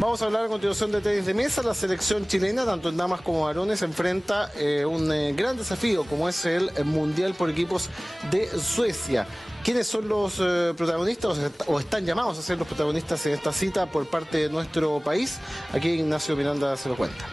Vamos a hablar a continuación de tenis de mesa. La selección chilena, tanto en damas como varones, enfrenta eh, un eh, gran desafío como es el Mundial por equipos de Suecia. ¿Quiénes son los eh, protagonistas o están llamados a ser los protagonistas en esta cita por parte de nuestro país? Aquí Ignacio Miranda se lo cuenta.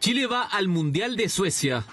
Chile va al Mundial de Suecia.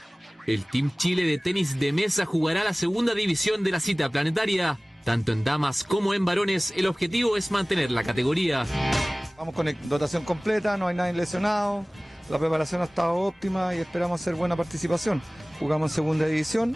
El Team Chile de tenis de mesa jugará la segunda división de la cita planetaria. Tanto en damas como en varones, el objetivo es mantener la categoría. Vamos con dotación completa, no hay nadie lesionado, la preparación ha estado óptima y esperamos hacer buena participación. Jugamos en segunda división,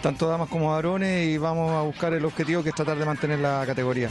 tanto damas como varones, y vamos a buscar el objetivo que es tratar de mantener la categoría.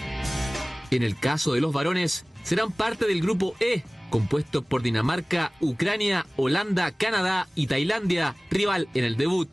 En el caso de los varones, serán parte del grupo E, compuesto por Dinamarca, Ucrania, Holanda, Canadá y Tailandia, rival en el debut.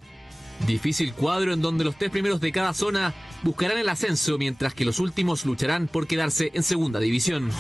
Difícil cuadro en donde los tres primeros de cada zona buscarán el ascenso, mientras que los últimos lucharán por quedarse en segunda división.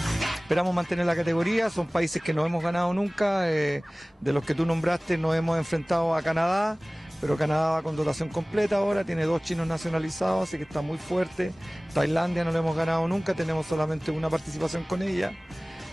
Esperamos mantener la categoría, son países que no hemos ganado nunca, eh, de los que tú nombraste nos hemos enfrentado a Canadá, pero Canadá va con dotación completa ahora, tiene dos chinos nacionalizados, así que está muy fuerte. Tailandia no lo hemos ganado nunca, tenemos solamente una participación con ella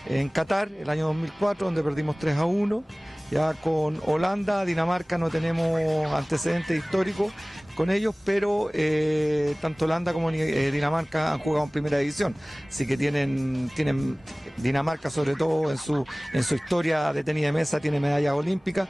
en Qatar, el año 2004, donde perdimos 3 a 1. Ya con Holanda, Dinamarca no tenemos antecedentes históricos con ellos, pero eh, tanto Holanda como eh, Dinamarca han jugado en primera división, así que tienen, tienen Dinamarca sobre todo en su, en su historia de tenis de mesa tiene medallas olímpicas,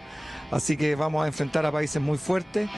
así que vamos a enfrentar a países muy fuertes.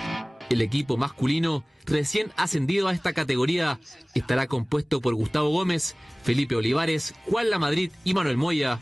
El equipo masculino, recién ascendido a esta categoría, estará compuesto por Gustavo Gómez, Felipe Olivares, Juan Lamadrid y Manuel Moya.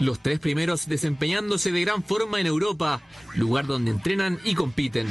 Los tres primeros desempeñándose de gran forma en Europa, lugar donde entrenan y compiten.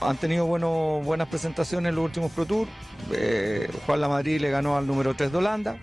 Han tenido buenas presentaciones en los últimos Pro Tour. Eh, Juan Lamadrid le ganó al número 3 de Holanda.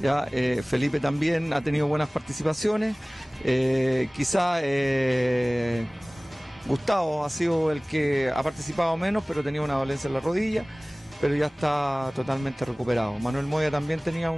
Ya, eh, Felipe también ha tenido buenas participaciones. Eh, quizá Gustavo ha sido el que ha participado menos, pero tenía una dolencia en la rodilla, pero ya está totalmente recuperado. Manuel Moya también tenía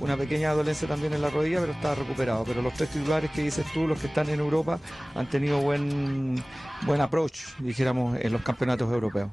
una pequeña dolencia también en la rodilla, pero está recuperado. Pero los tres titulares que dices tú, los que están en Europa, han tenido buen, buen approach, dijéramos, en los campeonatos europeos.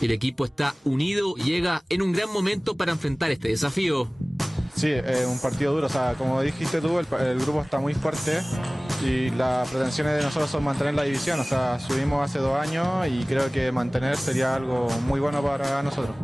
El equipo está unido y llega en un gran momento para enfrentar este desafío. Sí, es un partido duro. O sea, como dijiste tú, el, grupo está muy fuerte y las pretensiones de nosotros son mantener la división. O sea, subimos hace dos años y creo que mantener sería algo muy bueno para nosotros.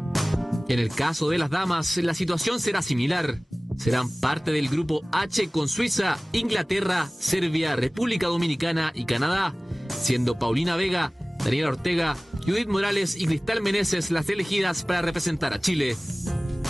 En el caso de las damas, la situación será similar. Serán parte del grupo H con Suiza, Inglaterra, Serbia, República Dominicana y Canadá, siendo Paulina Vega, Daniela Ortega, Judith Morales y Cristal Meneses las elegidas para representar a Chile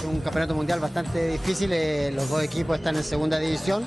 un campeonato mundial bastante difícil, eh, los dos equipos están en segunda división,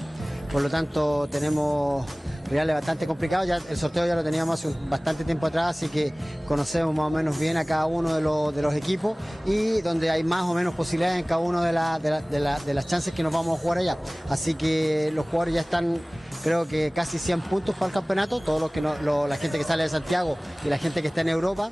por lo tanto tenemos reales bastante complicados, ya el sorteo ya lo teníamos hace bastante tiempo atrás, así que conocemos más o menos bien a cada uno de los, equipos y donde hay más o menos posibilidades en cada uno de, las chances que nos vamos a jugar allá. Así que los jugadores ya están creo que casi 100 puntos para el campeonato, todos los que no, la gente que sale de Santiago y la gente que está en Europa.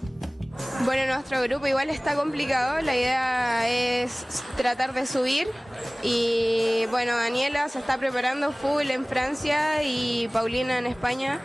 Bueno, nuestro grupo igual está complicado, la idea es tratar de subir y bueno, Daniela se está preparando full en Francia y Paulina en España.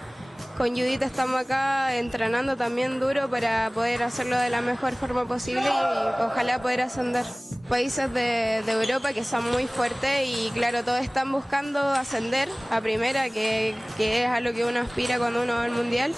Con Judith estamos acá entrenando también duro para poder hacerlo de la mejor forma posible y ojalá poder ascender. Países de, Europa que son muy fuertes y claro, todos están buscando ascender a primera, que, que es a lo que uno aspira cuando uno va al mundial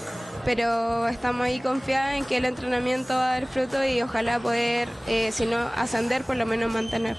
pero estamos ahí confiados en que el entrenamiento va a dar fruto y ojalá poder, eh, si no ascender, por lo menos mantener.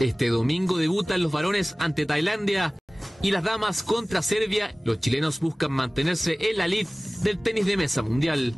Este domingo debutan los varones ante Tailandia y las damas contra Serbia. Los chilenos buscan mantenerse en la lead del tenis de mesa mundial.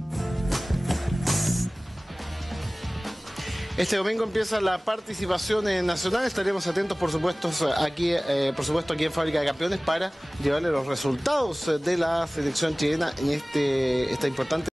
Este domingo empieza la participación nacional. Estaremos atentos, por supuesto, aquí, eh, por supuesto, aquí en Fábrica de Campeones para llevarle los resultados de la selección chilena en este, esta importante